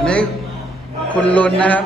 ันนี้คุณลุนนะครับ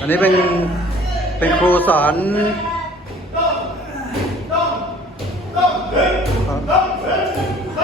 อันนี้เป็นเป็นครูสอน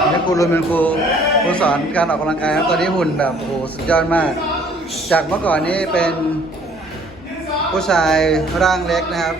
อันนี้ครูลุนเป็นครูครูสอนการออกกำลังกายครับตอนนี้หุ่นแบบโอ้โหสุดยอดมาก จากเมื่อก่อนนี้เป็นผู้ชายร่างเล็กนะครับ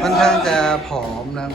ค่อนข้างจะผอมนะ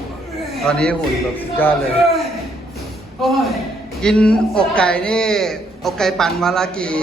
ตอนนี้หุ่นแบบสุดยอดเลย กินอกไก่นี่อกไก่ปั่นวันละกี่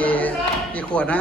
กี่ขวดนะ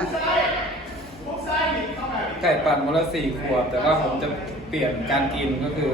ไก่ปั่นวันละสี่ขวด แต่ว่าผมจะเปลี่ยนการกินก็คือ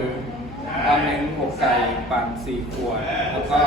วันหนึ่งอกไก่ปั่นสี่ขวด แล้วก็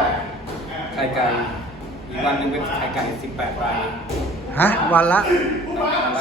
ไข่ไก่อีกวันหนึ่งเป็นไข่ไก่สิบแปดใบฮะ วันละ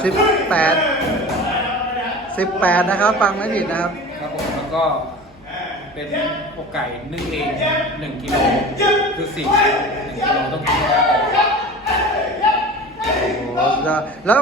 สิบแปดสิบแปดนะครับ ฟังไม่ผิดนะครับ ครับผมแล้วก็เป็นอกไก่นึ่งเองหนึ่งกิโล คือสี่กิโลหนึ่งกิโลต้องกินให้ได้โอ้โหแล้วแล้ว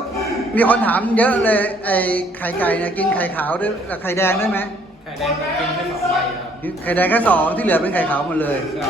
มีคนถามเยอะเลย ไอ้ไข่ไก่เนี่ยกินไข่ขาวด้วยไข่แดงด้วยไหมไข่แดงก็กินแค่สองใบครับไข่แดงแค่สองที่เหลือเป็นไข่ขาวหมดเลยใช่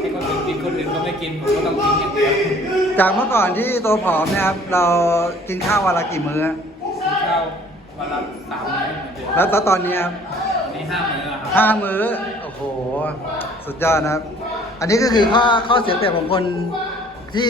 ให้คนอื่นกินคนอื่นก็ไม่กินผมก็ต้องกินอย่างเดียวจากเมื่อก่อนที่ตัวผอมเนี่ยครับ เรากินข้าววันละกี่มื้อกินข้าววันละสามมื้อเหมือนเดิมแล้วแล้วตอนนี้ครับอั นนี้ห้ามื้ออะครับห้ามื้อ โอ้โห สุดยอดนะครับ อันนี้ก็คือข้อข้อเสียเปรียบของคนที่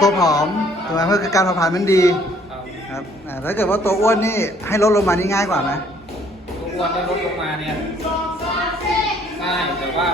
ตัวผอมถูกไหมก็คือการเผาผลาญมันดีครับครับอ่าถ้าเกิดว่าตัวอ้วนนี่ให้ลดลงมานี่ง่ายกว่าไหมทุกวันได้ลดลงมาเนี่ยง่ายแต่ว่า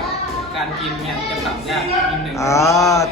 การกินเนี่ยจะปรับยากนิดนึงอ่า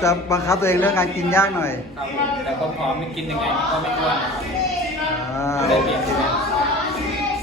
จะบังคับตัวเองเรื่องการกินยากหน่อยครับผมแต่คนผอมนี่กินยังไงมันก็ไม่อ้วนนะครับอ่า ได้เปรียบอยู่แล้ว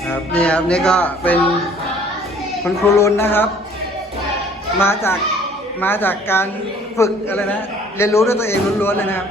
ครับนี่ครับนี่ก็เป็นคุณครูรุนนะครับ มาจากมาจากการฝึกอะไรนะ เรียนรู้ด้วยตัวเองล้วนๆเลยนะครับ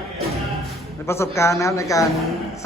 เป็นประสบการณ์นะครับในการ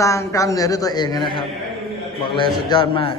สร้างกล้ามเนื้อด้วยตัวเองนะครับ บอกเลยสุดยอดมาก